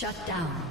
Shut down.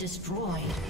Destroyed.